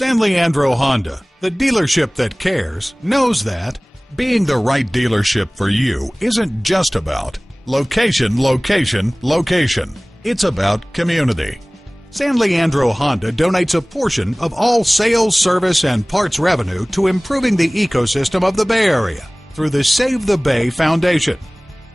San Leandro Honda, the dealership that cares, knows that being the right dealership for you isn't just about location, location, location. It's about community. San Leandro Honda donates a portion of all sales, service, and parts revenue to improving the ecosystem of the Bay Area through the Save the Bay Foundation.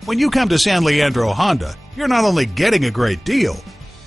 When you come to San Leandro Honda, you're not only getting a great deal,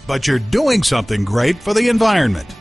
but you're doing something great for the environment.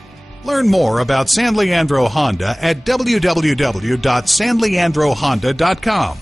Learn more about San Leandro Honda at www.sanleandrohonda.com.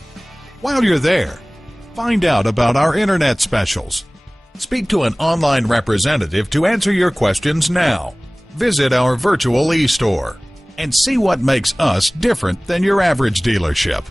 While you're there, find out about our internet specials. Speak to an online representative to answer your questions now. Visit our virtual e-store and see what makes us different than your average dealership.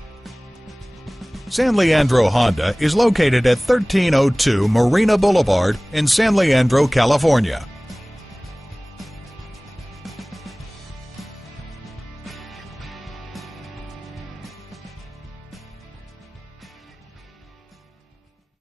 San Leandro Honda is located at 1302 Marina Boulevard in San Leandro, California.